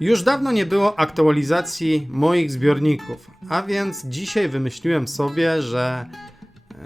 Już dawno nie było aktualizacji moich zbiorników, a więc dzisiaj wymyśliłem sobie, że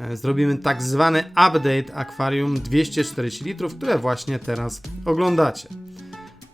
e, zrobimy tak zwany update akwarium 240 litrów, które właśnie teraz oglądacie.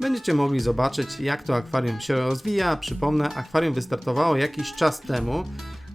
Będziecie mogli zobaczyć, jak to akwarium się rozwija. Przypomnę, akwarium wystartowało jakiś czas temu.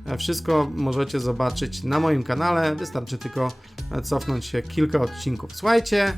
E, Wszystko możecie zobaczyć na moim kanale. Wystarczy tylko e, cofnąć się kilka odcinków. Słuchajcie,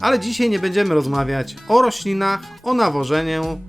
ale dzisiaj nie będziemy rozmawiać o roślinach, o nawożeniu,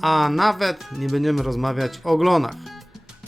a nawet nie będziemy rozmawiać o glonach.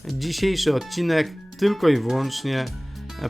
Dzisiejszy odcinek tylko i wyłącznie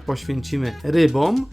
poświęcimy rybom,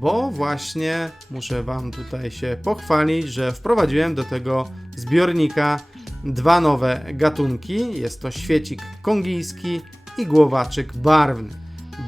bo właśnie muszę Wam tutaj się pochwalić, że wprowadziłem do tego zbiornika dwa nowe gatunki. Jest to świecik kongijski i głowaczyk barwny.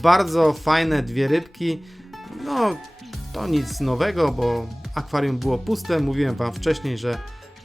Bardzo fajne dwie rybki. No, to nic nowego, bo akwarium było puste. Mówiłem Wam wcześniej, że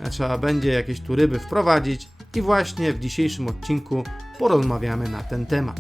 trzeba będzie jakieś tu ryby wprowadzić i właśnie w dzisiejszym odcinku porozmawiamy na ten temat.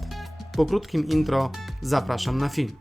Po krótkim intro zapraszam na film.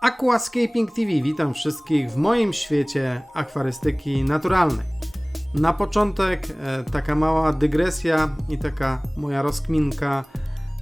Aquascaping TV, witam wszystkich w moim świecie akwarystyki naturalnej. Na początek e, taka mała dygresja i taka moja rozkminka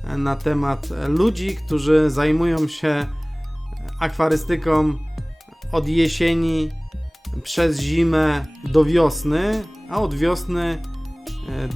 e, na temat e, ludzi, którzy zajmują się akwarystyką od jesieni przez zimę do wiosny, a od wiosny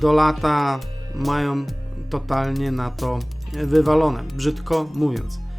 do lata mają totalnie na to wywalone, brzydko mówiąc.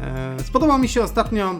E, Spodobał mi się ostatnio e,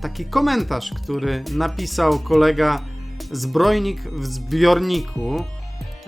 taki komentarz, który napisał kolega Zbrojnik w zbiorniku.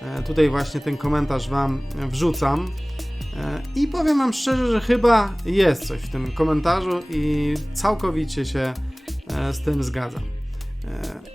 E, Tutaj właśnie ten komentarz Wam wrzucam. I powiem Wam szczerze, że chyba jest coś w tym komentarzu i całkowicie się z tym zgadzam.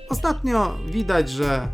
Ostatnio widać, że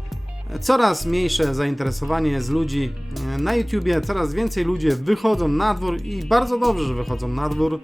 coraz mniejsze zainteresowanie z ludzi na YouTubie, coraz więcej ludzi wychodzą na dwór i bardzo dobrze, że wychodzą na dwór.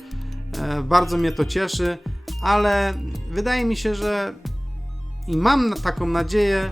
E, Bardzo mnie to cieszy, ale wydaje mi się, że i mam taką nadzieję,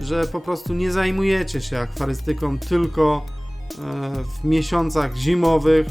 że po prostu nie zajmujecie się akwarystyką tylko e, w miesiącach zimowych,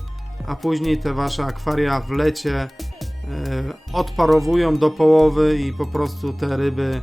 a później te wasze akwaria w lecie e, odparowują do połowy i po prostu te ryby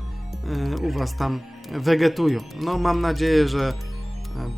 u was tam wegetują. No mam nadzieję, że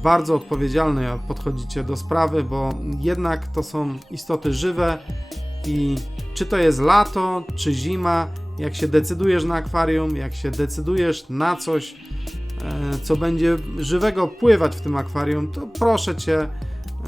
bardzo odpowiedzialnie podchodzicie do sprawy, bo jednak to są istoty żywe i czy to jest lato, czy zima, jak się decydujesz na akwarium, jak się decydujesz na coś, e, co będzie żywego pływać w tym akwarium, to proszę cię,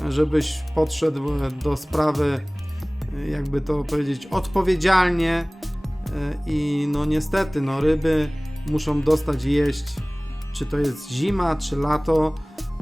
żebyś podszedł do sprawy, e, jakby to powiedzieć, odpowiedzialnie e, i no niestety, no ryby muszą dostać jeść, czy to jest zima, czy lato,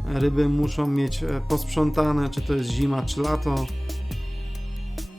ryby muszą mieć posprzątane, czy to jest zima, czy lato,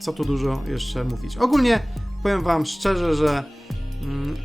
co tu dużo jeszcze mówić. Ogólnie powiem Wam szczerze, że mm,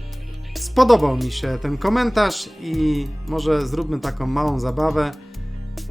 spodobał mi się ten komentarz i może zróbmy taką małą zabawę.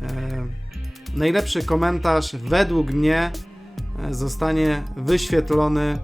E, najlepszy komentarz według mnie e, zostanie wyświetlony e,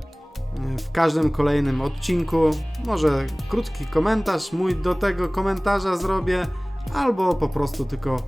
w każdym kolejnym odcinku. Może krótki komentarz mój do tego komentarza zrobię, albo po prostu tylko e,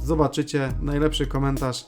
zobaczycie najlepszy komentarz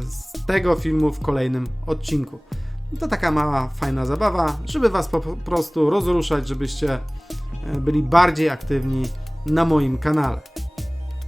z tego filmu w kolejnym odcinku. To taka mała, fajna zabawa, żeby Was po prostu rozruszać, żebyście e, byli bardziej aktywni na moim kanale.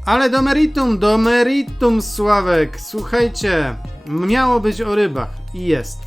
Ale do meritum, do meritum, Sławek. Słuchajcie, miało być o rybach i jest.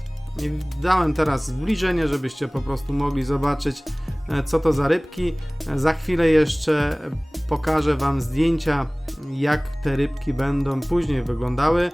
Dałem teraz zbliżenie, żebyście po prostu mogli zobaczyć, e, co to za rybki. E, Za chwilę jeszcze pokażę Wam zdjęcia, jak te rybki będą później wyglądały,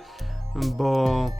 bo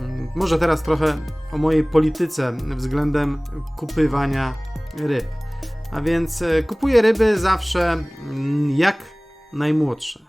mm, może teraz trochę o mojej polityce względem kupywania ryb. A więc e, kupuję ryby zawsze mm, jak najmłodsze.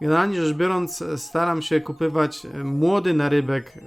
Generalnie rzecz biorąc, staram się kupywać e, młody narybek e,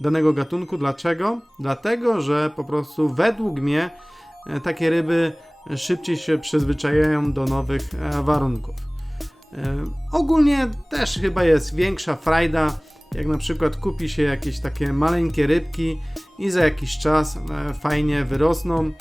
danego gatunku. Dlaczego? Dlatego, że po prostu według mnie takie ryby szybciej się przyzwyczajają do nowych e, warunków. E, Ogólnie też chyba jest większa frajda, jak na przykład kupi się jakieś takie maleńkie rybki i za jakiś czas e, fajnie wyrosną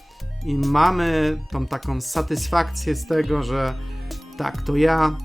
i mamy tą taką satysfakcję z tego, że tak, to ja.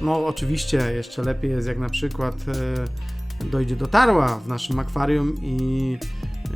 No, oczywiście, jeszcze lepiej jest, jak na przykład dojdzie do tarła w naszym akwarium i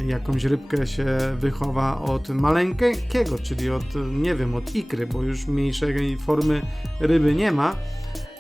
jakąś rybkę się wychowa od maleńkiego, czyli od, nie wiem, od ikry, bo już mniejszej formy ryby nie ma.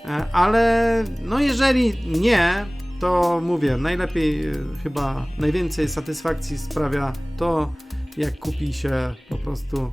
E, Ale no, jeżeli nie, to mówię, najlepiej e, chyba najwięcej satysfakcji sprawia to, jak kupi się po prostu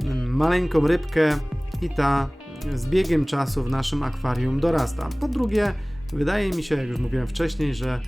mm, maleńką rybkę i ta z biegiem czasu w naszym akwarium dorasta. Po drugie, wydaje mi się, jak już mówiłem wcześniej, że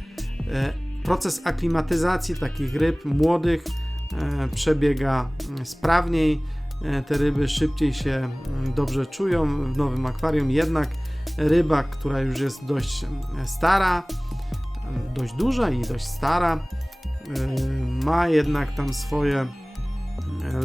e, proces aklimatyzacji takich ryb młodych e, przebiega mm, sprawniej. E, Te ryby szybciej się mm, dobrze czują w nowym akwarium, jednak ryba, która już jest dość mm, stara, dość duża i dość stara, y, ma jednak tam swoje e,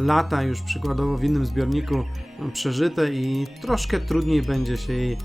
lata już przykładowo w innym zbiorniku e, przeżyte i troszkę trudniej będzie się jej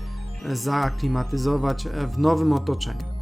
zaaklimatyzować e, w nowym otoczeniu.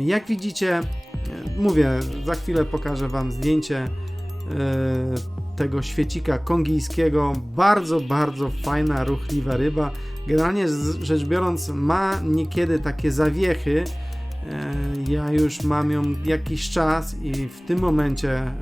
Jak widzicie, e, mówię, za chwilę pokażę Wam zdjęcie e, tego świecika kongijskiego. Bardzo, bardzo fajna, ruchliwa ryba. Generalnie rzecz biorąc, ma niekiedy takie zawiechy. E, Ja już mam ją jakiś czas i w tym momencie,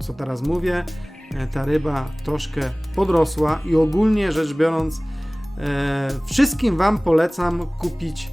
co teraz mówię, ta ryba troszkę podrosła i ogólnie rzecz biorąc, wszystkim Wam polecam kupić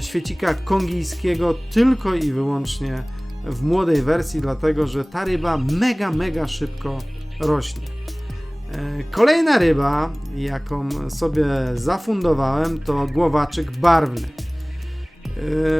świecika kongijskiego tylko i wyłącznie w młodej wersji, dlatego że ta ryba mega, mega szybko rośnie. E, Kolejna ryba, jaką sobie zafundowałem, to głowaczyk barwny.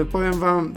E, Powiem Wam,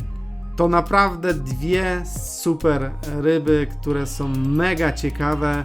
to naprawdę dwie super ryby, które są mega ciekawe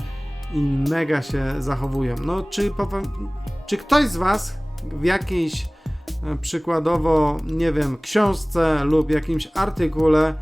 i mega się zachowują. No, czy, powiem, czy ktoś z Was w jakiejś e, przykładowo, nie wiem, książce lub jakimś artykule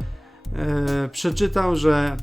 e, przeczytał, że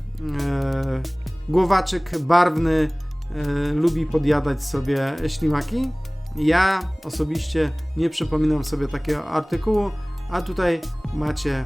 e, barwny e, lubi podjadać sobie ślimaki? Ja osobiście nie przypominam sobie takiego artykułu, a tutaj macie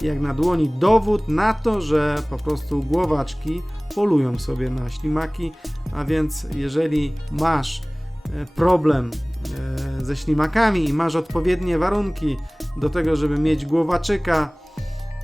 jak na dłoni dowód na to, że po prostu głowaczki polują sobie na ślimaki, a więc jeżeli masz e, problem e, ze ślimakami i masz odpowiednie warunki do tego, żeby mieć głowaczyka,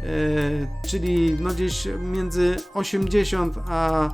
e, czyli no gdzieś między 80 a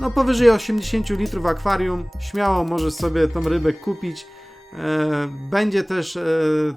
no powyżej 80 litrów akwarium, śmiało możesz sobie tą rybę kupić. E, Będzie też e,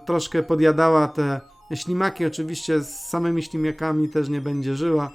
troszkę podjadała te ślimaki, oczywiście z samymi ślimakami też nie będzie żyła,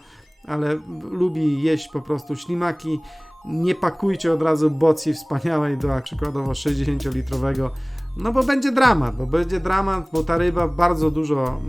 ale lubi jeść po prostu ślimaki. Nie pakujcie od razu bocji wspaniałej do przykładowo 60-litrowego, no bo będzie dramat, bo będzie dramat, bo ta ryba bardzo dużo,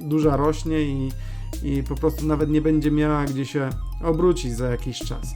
duża rośnie i, i po prostu nawet nie będzie miała gdzie się obrócić za jakiś czas.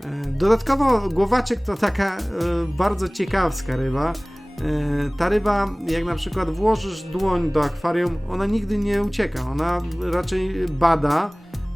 E, Dodatkowo głowaczek to taka e, bardzo ciekawska ryba. E, Ta ryba, jak na przykład włożysz dłoń do akwarium, ona nigdy nie ucieka. Ona raczej bada,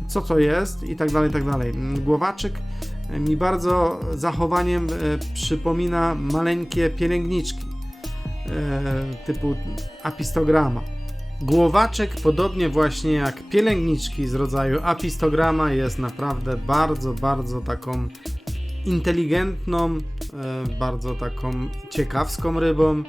co to jest i tak dalej, i tak dalej. Głowaczek mi bardzo zachowaniem przypomina maleńkie pielęgniczki typu apistograma. Głowaczek, podobnie właśnie jak pielęgniczki z rodzaju apistograma, jest naprawdę bardzo, bardzo taką inteligentną, e, bardzo taką ciekawską rybą.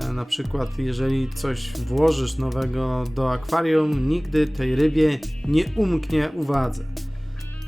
E, Na przykład, jeżeli coś włożysz nowego do akwarium, nigdy tej rybie nie umknie uwadze.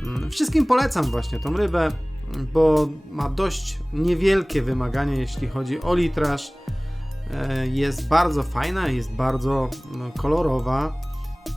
Mm, Wszystkim polecam właśnie tą rybę, bo ma dość niewielkie wymagania, jeśli chodzi o litraż. E, Jest bardzo fajna, jest bardzo no, kolorowa.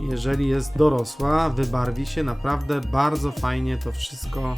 Jeżeli jest dorosła, wybarwi się naprawdę bardzo fajnie to wszystko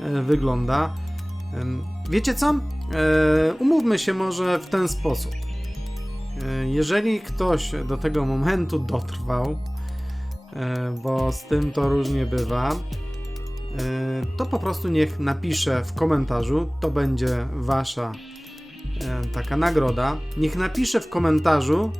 e, wygląda. Wiecie co? E, Umówmy się może w ten sposób. Jeżeli ktoś do tego momentu dotrwał, bo z tym to różnie bywa, to po prostu niech napisze w komentarzu, to będzie wasza taka nagroda. Niech napisze w komentarzu,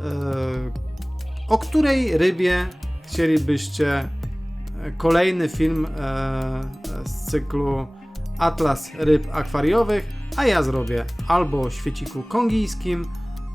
e, o której rybie chcielibyście e, kolejny film e, e, z cyklu Atlas ryb akwariowych, a ja zrobię albo o świeciku kongijskim,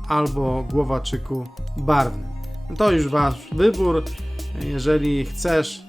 albo głowaczyku barwnym. To już wasz wybór. Jeżeli chcesz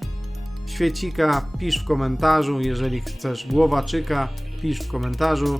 świecika, pisz w komentarzu. Jeżeli chcesz głowaczyka, pisz w komentarzu.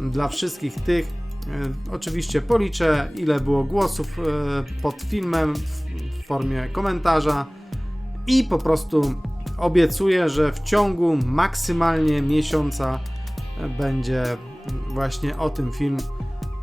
Dla wszystkich tych, e, oczywiście policzę, ile było głosów e, pod filmem w, formie komentarza i po prostu obiecuję, że w ciągu maksymalnie miesiąca e, będzie właśnie o tym film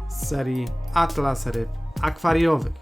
z serii Atlas Ryb Akwariowych.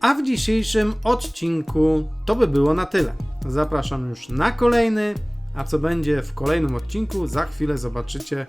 A w dzisiejszym odcinku to by było na tyle. Zapraszam już na kolejny, a co będzie w kolejnym odcinku za chwilę zobaczycie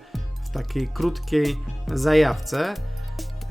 takiej krótkiej zajawce.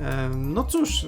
E, No cóż,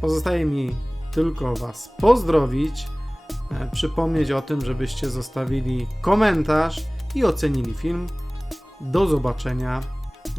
pozostaje mi tylko Was pozdrowić, e, przypomnieć o tym, żebyście zostawili komentarz i ocenili film. Do zobaczenia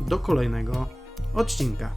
do kolejnego odcinka.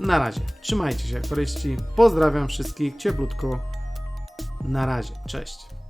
Na razie, trzymajcie się, koryści. Pozdrawiam wszystkich cieplutko. Na razie, cześć.